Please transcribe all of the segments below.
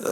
ทุ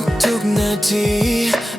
กทุกๆนาที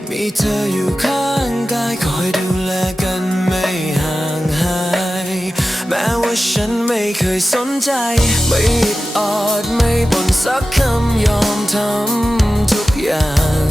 มีเธออยู่ข้าง เคยสนใจ ไม่อิดออดไม่บ่นสักคำยอมทำทุกอย่าง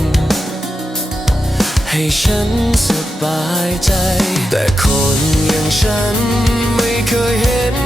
ให้ฉันสบายใจ แต่คนอย่างฉันไม่เคยเห็น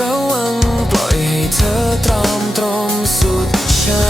ระวังปล่อยให้เธอตรอมตรมสุดช้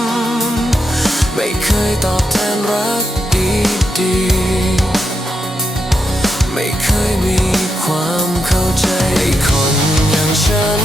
ำไม่เคยตอบแทนรักดีๆไม่เคยมีความเข้าใจให้คนอย่างฉัน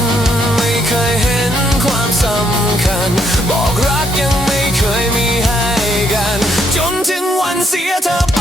ไม่เคยเห็นความสำคัญ บอกรักยังไม่เคยมีให้กัน จนถึงวันเสียเธอ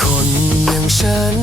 คนอย่างฉัน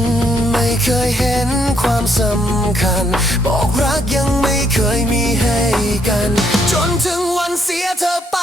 ไม่เคยเห็นความสำคัญ บอกรักยังไม่เคยมีให้กัน จนถึงวันเสียเธอไป